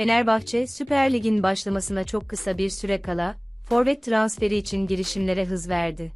Fenerbahçe, Süper Lig'in başlamasına çok kısa bir süre kala, forvet transferi için girişimlere hız verdi.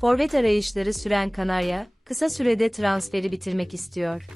Forvet arayışları süren Kanarya, kısa sürede transferi bitirmek istiyor.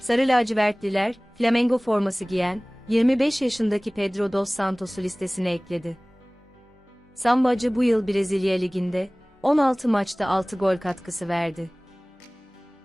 Sarı lacivertliler, Flamengo forması giyen, 25 yaşındaki Pedro dos Santos'u listesine ekledi. Sambacı bu yıl Brezilya Ligi'nde, 16 maçta 6 gol katkısı verdi.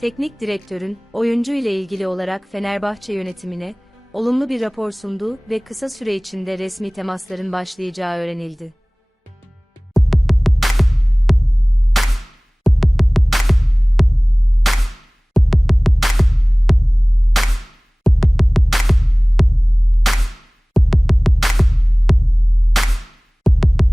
Teknik direktörün, oyuncu ile ilgili olarak Fenerbahçe yönetimine, olumlu bir rapor sundu ve kısa süre içinde resmi temasların başlayacağı öğrenildi.